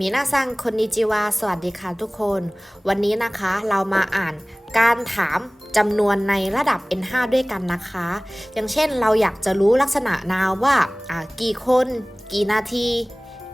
มีนาซังคนนิจิวา สวัสดีค่ะทุกคน วันนี้นะคะเรามาอ่านการถามจำนวนในระดับ N5 ด้วยกันนะคะ อย่างเช่นเราอยากจะรู้ลักษณะนามว่าากี่คน กี่นาที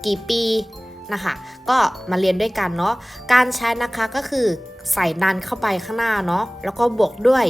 กี่ปีนะคะก็มาเรียนด้วยกันเนาะการใช้นะคะก็คือใส่นันเข้าไปข้างหน้าเนาะแล้วก็บวกด้วย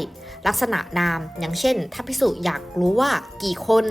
ลักษณะนาม อย่างเช่น ถ้าพิสุอยากรู้ว่ากี่คน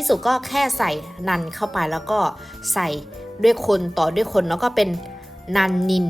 พิสุก็แค่ใส่นันเข้าไปแล้วก็ใส่ด้วยคนต่อด้วยคนแล้วก็เป็นนันนิน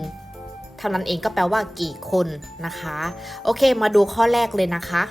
เท่านั้นเองก็แปลว่ากี่คนนะคะ โอเคมาดูข้อแรกเลยนะคะ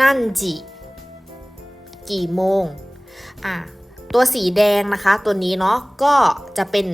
นันจิกี่โมงอะตัวสีแดงนะคะ ตัวนี้เนาะก็จะเป็น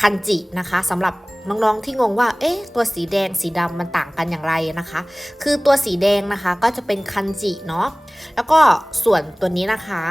คันจินะคะสำหรับน้องๆที่งงว่า เอ๊ะ ตัวสีแดงสีดำมันต่างกันอย่างไรนะคะ คือตัวสีแดงนะคะก็จะเป็นคันจิเนาะ แล้วก็ส่วนตัวนี้นะคะ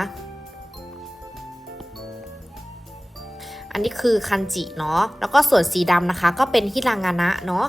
อันนี้คือคันจิเนาะแล้วก็ส่วนสีดำนะคะ ก็เป็นฮิรางานะเนาะ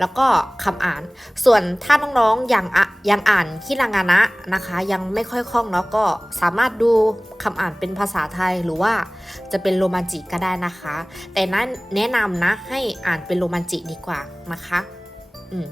แล้วก็คำอ่าน ส่วนถ้าน้องๆยังอะยังอ่านฮิรางานะนะคะ ยังไม่ค่อยคล่องเนาะก็สามารถดูคำอ่านเป็นภาษาไทยหรือว่าจะเป็นโรมันจิก็ได้นะคะ แต่นั้นแนะนำนะให้อ่านเป็นโรมันจิดีกว่านะคะอืม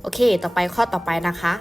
โอเค ต่อไปข้อต่อไปนะคะ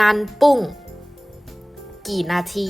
นันปุ้ง กี่นาที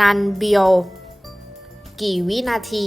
นันเบียว กี่วินาที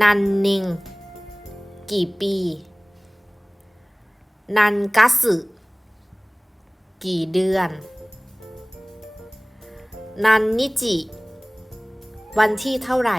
นันนิง กี่ปี นันกัสกี่เดือน นันนิจิ วันที่เท่าไหร่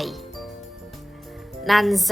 นันไซ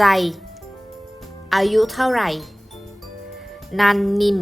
อายุเท่าไหร่ นันนิน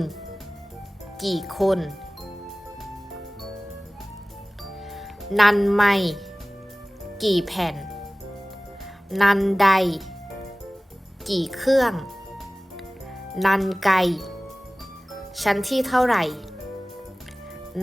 กี่คน นันไม กี่แผ่น นันไดกี่เครื่อง นันไก ชั้นที่เท่าไหร่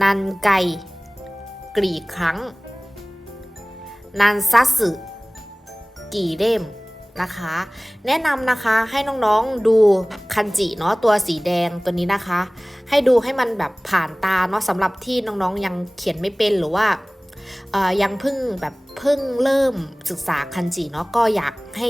นันไก กี่ครั้ง นันซัสึ กี่เล่มนะคะ แนะนำนะคะให้น้องๆดูคันจิเนาะตัวสีแดงตัวนี้นะคะ ให้ดูให้มันแบบผ่านตาเนาะสำหรับที่น้องๆยังเขียนไม่เป็นหรือว่า ยังเพิ่งแบบเพิ่งเริ่มศึกษาคันจิเนาะก็อยากให้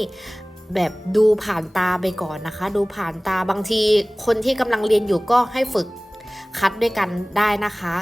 แบบดูผ่านตาไปก่อนนะคะ ดูผ่านตาบางทีคนที่กำลังเรียนอยู่ก็ให้ฝึกคัดด้วยกันได้นะคะ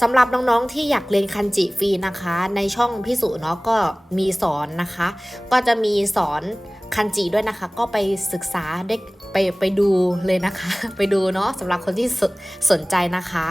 สำหรับน้องๆที่อยากเรียนคันจิฟรีนะคะ ในช่องพิสุเนาะก็มีสอนนะคะ ก็จะมีสอนคันจิด้วยนะคะ ก็ไปศึกษาได้ไปไปดูเลยนะคะ ไปดูเนาะสำหรับคนที่สสนใจนะคะ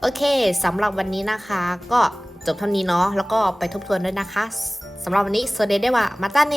โอเคสำหรับวันนี้นะคะก็ จบเท่านี้เนาะแล้วก็ไปทบทวนด้วยนะคะสำหรับวันนี้สวัสดีได้ว่ามาตาเน